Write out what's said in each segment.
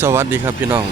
สวัสดีครับพี่น้อง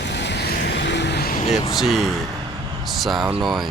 FC สาวน้อย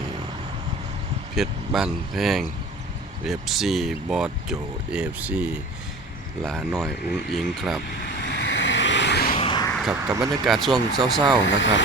เพชรบ้านแพง FC บอดโจ FC หลาน้อยอุ้งอิงครับกับกับบรรยากาศช่วงเศร้าๆนะครับ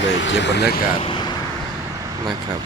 เลยเก็บบรรยากาศนะครับ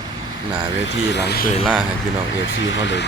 หนาเวทีหลังเคยล่าให้พี่น้อง FC เขาเลย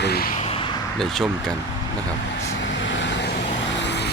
ได้ชมกันนะครับ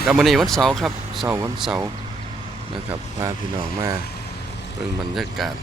กับวันนี้วันเสาร์ครับเสาร์วันเสาร์นะครับพาพี่น้องมาเบิ่งบรรยากาศ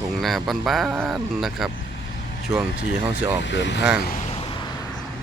ทงนาบ้านๆนะครับ ช่วงที่เขาจะออกเดินทาง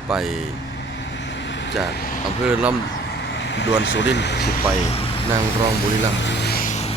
ไปจากอำเภอลำดวนสุรินทร์สิไปนางรองบุรีรัมย์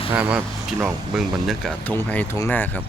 พามาพี่น้องเบิ่งบรรยากาศทงไฮทงหน้าครับ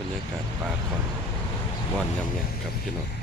บรรยากาศป่าคอนม่อนยำเนี่ยครับพี่น้อง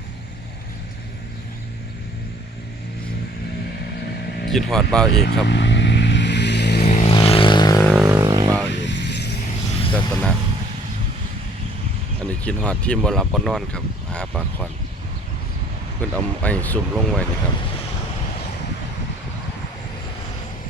คิดหอดเบาเอกครับเบาเอกรัตนะอันนี้คิดหอดที่บรับบ่นอนครับ หาปลาควันเพื่อนเอาไอ้สุ่มลงไว้นี่ครับ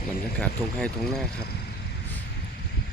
บรรยากาศทงให้ทงหน้าครับ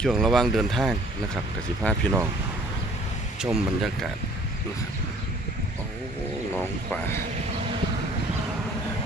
ช่วงระว่างเดินทางนะครับกสิภาพี่น้อง ชมบรรยากาศนะครับโอ้น้องป่า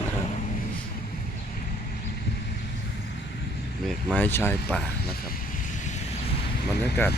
นะครับ เมฆไม้ชายป่านะครับบรรยากาศ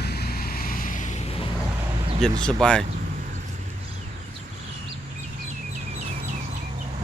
เย็นสบาย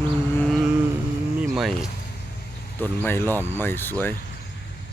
มมีไม้ต้นไม้ล้อมไม้สวย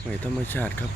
ไม้ธรรมชาติครับ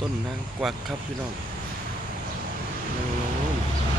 ต้นนางกวักครับพี่น้อง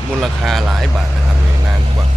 มูลค่าหลายบาทนะครับนี่นางกวัก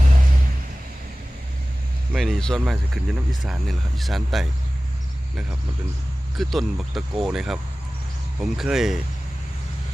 ไม่นี่ส่วนมากจะขึ้นอยู่น้ำอีสานนี่แหละครับอีสานใต้ นะครับ มันเป็นคือต้นบักตะโกนะครับ ผมเคย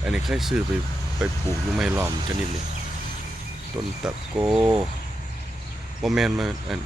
อันนี้เคยซื้อไปไปปลูกอยู่ไม่ล้อมชนิดนี้ต้นตะโกบ่แมนมาอัน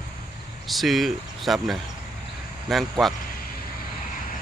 ซื้อซับนะนางกวัก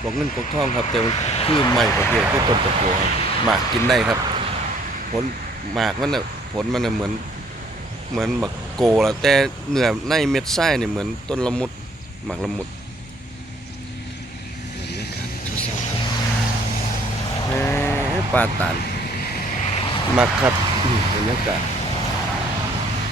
บอกเงินกอกทองครับ แต่มันคือใหม่ประเภทคือต้นตะโกครับหมากกินได้ครับผลหมากมันน่ะผลมันน่ะเหมือนเหมือนบักโกละแต่เนื้อในเม็ดไส้เนี่ยเหมือนต้นละมุดหมากละมุด บรรยากาศเช้าๆครับแหม ปลาตานมาครับบรรยากาศ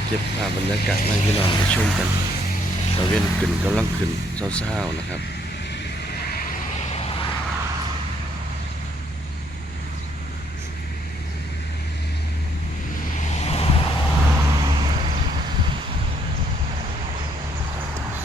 เก็บภาพบรรยากาศมาให้พี่น้องได้ชมกันตะเวนขึ้นกำลังขึ้นเช้าๆนะครับ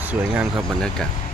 สวยงามครับบรรยากาศ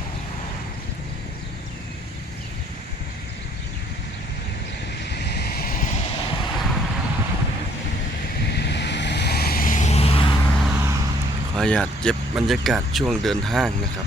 ขออนุญาตเจ็บบรรยากาศช่วงเดินทางนะครับ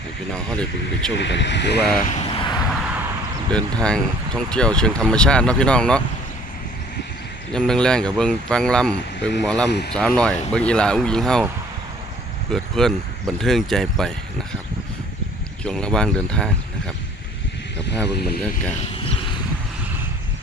ให้พี่น้องเขาได้เบิ่งได้ชมกันหรือว่าเดินทางท่องเที่ยวเชิงธรรมชาติเนาะพี่น้องเนาะยามแรงๆกับเบิ่งฟังลำเบิ่งหมอลำสาวหน่อย เบิ่งอีหลาอุ้งยิงเฮาเปิดเพื่อนบันเทิงใจไปนะครับช่วงระว่างเดินทางนะครับ กับภาพเบิ่งบรรยากาศ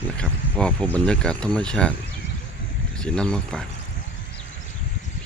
นะครับพอพบบรรยากาศธรรมชาติสินำมาฝาก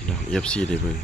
น้องเอฟซีได้เบิ่ง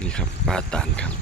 นี่ครับปลาตานครับ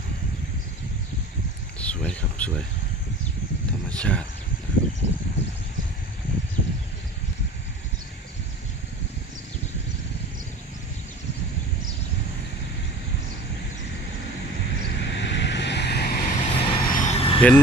สวยครับสวย ธรรมชาติเห็น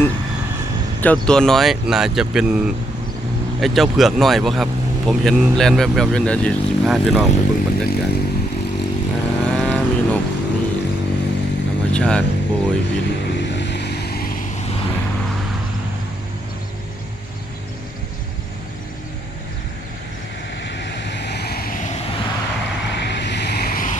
เจ้าตัวน้อยน่าจะเป็นไอ้เจ้าเผือกน้อยป่ะครับ ผมเห็นแลนแบบแบบๆอยู่เดี๋ยวสิสิพาพี่น้องไปเบิ่งบรรยากาศ อ่ามีนกมีธรรมชาติโบยบิน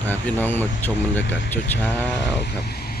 พาพี่น้องมาชมบรรยากาศเช้าๆครับบ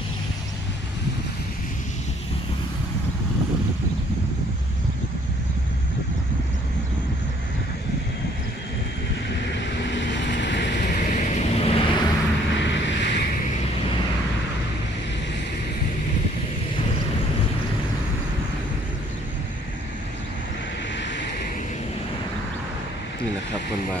ครับมันมา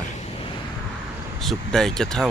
สุขใดจะเท่า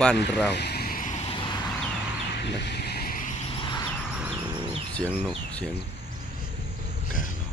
บ้านเรานะเสียงนกเสียงกาเนาะ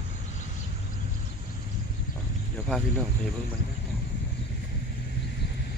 เอาเดี๋ยวพาพี่น้องไปเบิ่งบรรยากาศ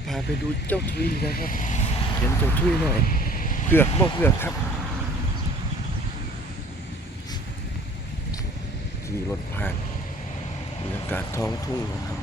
พาไปดูเจ้าทุยนะครับ เห็นเจ้าทุยหน่อยเผือกบ่เผือกครับขี่รถผ่านบรรยากาศท้องทุ่งนะครับ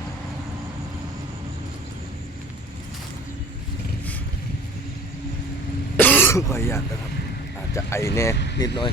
ขออนุญาตนะครับ อาจจะไอแน่นิดน้อย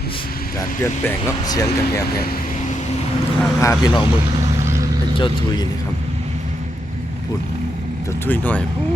การเปลี่ยนแปลงเนาะเสียงกันแหบแหบพาพาพี่น้องมึงเป็นเจ้าทุยนี่ครับพูดเจ้าทุยหน่อยพู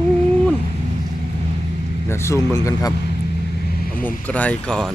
นเดี๋ยวซูมมึงกันครับเอามุมไกลก่อน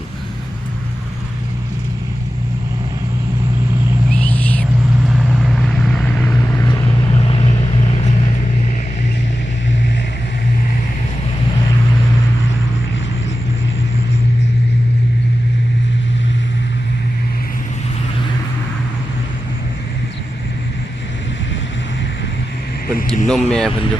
เพิ่ นกินนมแม่เพิ่นอยู่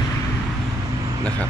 นะครับ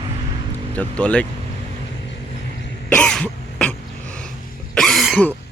เจ้าตัวเล็ก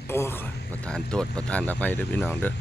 โอ้ประธานโทษประธานอภัยเด้อพี่น้องเด้อ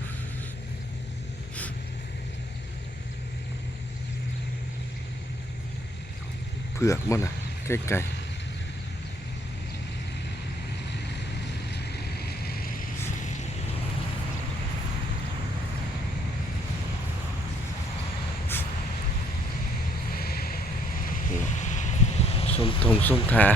เผือกมั้งนะใกล้ๆส้ม ทงส้มทา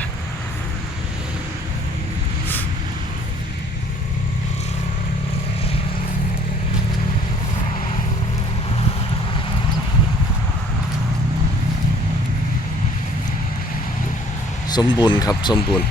สมบูรณ์ครับสมบูรณ์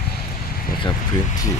นะครับพื้นที่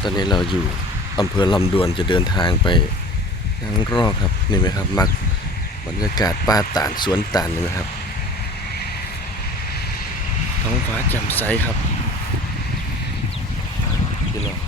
ตอนนี้เราอยู่อำเภอลำดวนจะเดินทางไปนางรอกครับนี่ไหมครับมักบรรยากาศป่าตาลสวนตาลนี่ไหมครับ ท้องฟ้าแจ่มใสครับพี่น้อง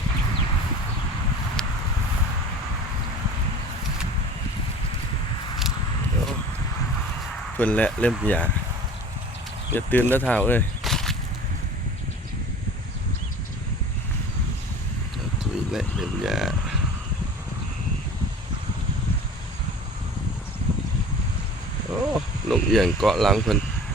เพิ่อนและเริ่มหยาอย่าตื่นนะเท้าเลยตุยและเริ่มหยาโอ้นกเอี่ยงเกาะหลังเพิ่อน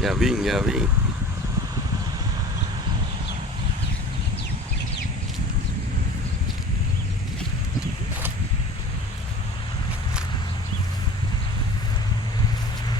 อย่าวิ่งอย่าวิ่ง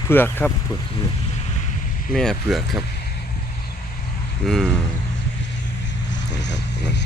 เผือกครับเผือกนี่แม่เผือกครับ อืมนะครับนั่น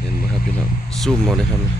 เห็นไหมครับพี่น้องซูมเอาเลยครับนะ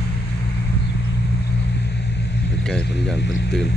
ไกลๆปัญญาณเป็นตื่น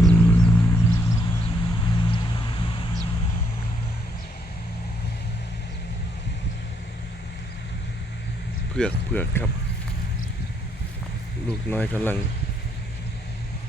อืมเผือกเผือกครับ ลูกน้อยกำลัง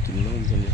กินนมกันอยู่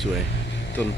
สวยต้น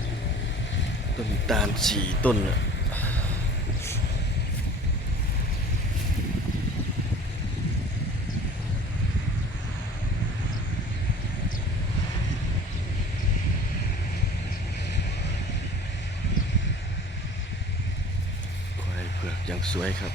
ต้นตาลสีต้นอะควายเผื อย่างสวยครับ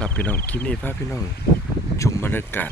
ครับ พี่น้องคลิปนี้พาพี่น้องชมบรรยากาศ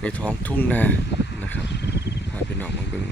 ในท้องทุ่งนานะครับพาพี่น้องมาเบิ่ง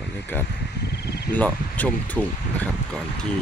บรรยากาศเลาะชมทุ่งนะครับ ก่อนที่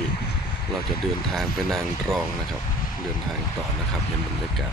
เราจะเดินทางไปนางรองนะครับ เดินทางต่อนะครับเห็นบรรยากาศ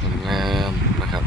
สวยงามนะครับ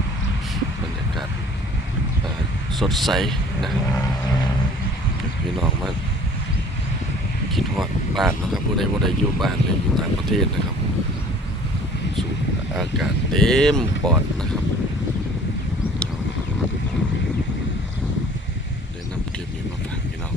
บรรยากาศสดใสนะครับพี่น้องมาคิดฮอดบ้านนะครับผู้ใดผู้ใดอยู่บ้านเลยอยู่ต่างประเทศนะครับ อากาศเต็มปอดนะครับได้นำเก็บนี้มาฝากพี่น้อง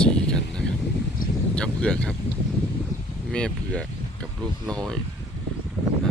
สีกันนะครับเจ้าเผือกครับ แม่เผือกกับลูกน้อย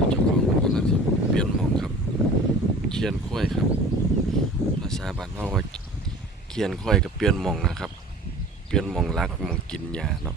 เจ้าของมันกำลังสิเปลี่ยนหมองครับเคียนค่อยครับภาษาบ้านเราว่าเคียนค่อยกับเปลี่ยนหมองนะครับ เปลี่ยนหมองรักหมองกินยาเนาะ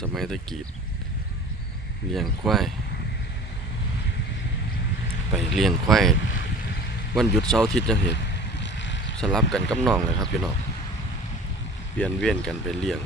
สมัยตะกี้ เลี้ยงควายไปเลี้ยงควายวันหยุดเสาร์อาทิตย์จังเห็นสลับกันกับน้องเลยครับพี่น้องเปลี่ยนเวียนกันไปเลี้ยง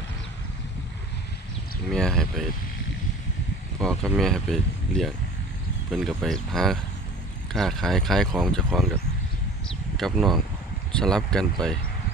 เมียให้ไปพ่อกับแม่ให้ไปเลี้ยงเพิ่นก็ไปหาค้าขายขายของจะคล้าของกับกับน้องสลับกันไป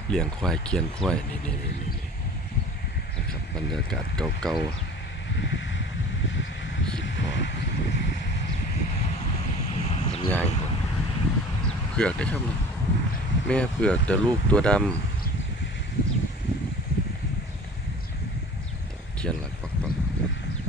เลี้ยงควายเคียนควายนี่นี่นี่นี่นี่นะครับบรรยากาศเก่าๆคิดพอบรร ยายเผือกได้ครับ แม่เผือกแต่ลูกตัวดำเขียนหลักปักปัก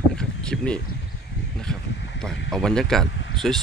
นะครับคลิปนี้นะครับฝากเอาบรรยากาศ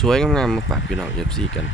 สวยๆงามๆมาฝากพี่น้องเอฟซีกัน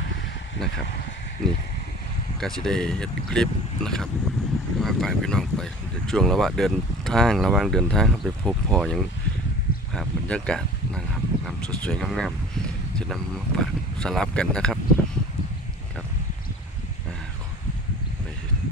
นะครับนี่กาสิได้เฮ็ดคลิปนะครับมาฝากพี่น้องไปเดี๋ยวช่วงระหว่างเดินทางระหว่างเดินทางครับไปพบพออย่างภาพบรรยากาศนะครับงามสวยๆงามๆ จะนำมาฝากสลับกันนะครับครับไป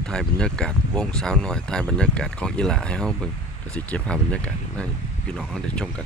ถ่ายบรรยากาศวงสาวหน่อยถ่ายบรรยากาศของอีหลาให้เฮาเบิ่งก็สิเก็บภาพบรรยากาศให้พี่น้องเฮาได้ชมกัน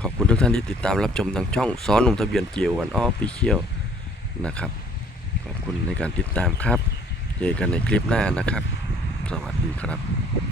ขอบคุณทุกท่านที่ติดตามรับชมทางช่องสอนหนุ่มทะเบียนเจียววันอ้อปีเคียวนะครับ ขอบคุณในการติดตามครับ เจอกันในคลิปหน้านะครับ สวัสดีครับ